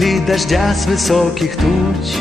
Капли дождя с высоких туч?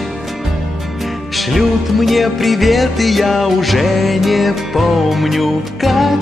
Шлют мне привет, и я уже не помню, как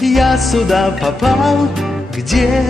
я сюда попал, где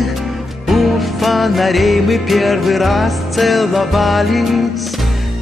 у фонарей мы первый раз целовались.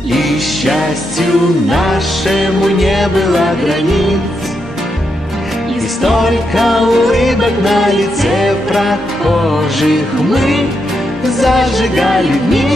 И счастью нашему не было границ, И столько улыбок на лице прохожих мы Зажигали в миг,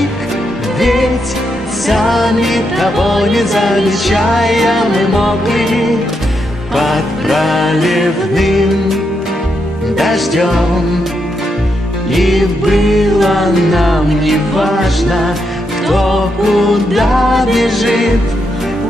ведь сами того не замечая мы мокли Под проливным дождем. И было нам не важно, кто куда бежит,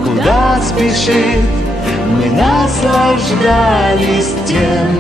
куда спешит, мы наслаждались тем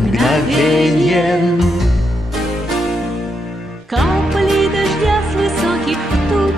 мгновением. Высоких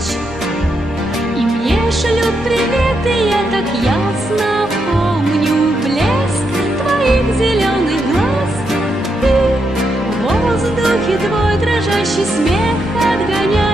туч И мне шлют и я так ясно помню Блеск твоих зеленых глаз. И в воздухе твой дрожащий смех отгоняет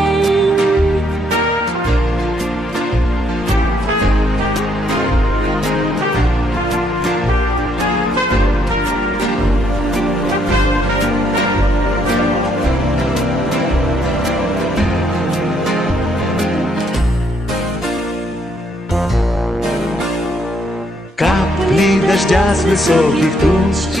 Капли дождя с высоких туч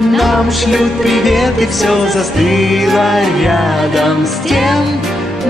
Нам шлют привет, и все застыло рядом с тем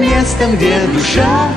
Местом, где душа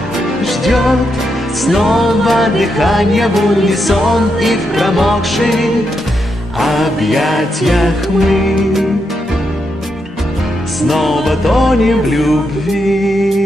ждет Снова дыхание в унисон И в промокших объятиях мы. Снова тонем в любви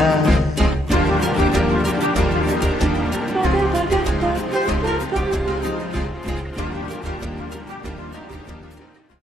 Yeah.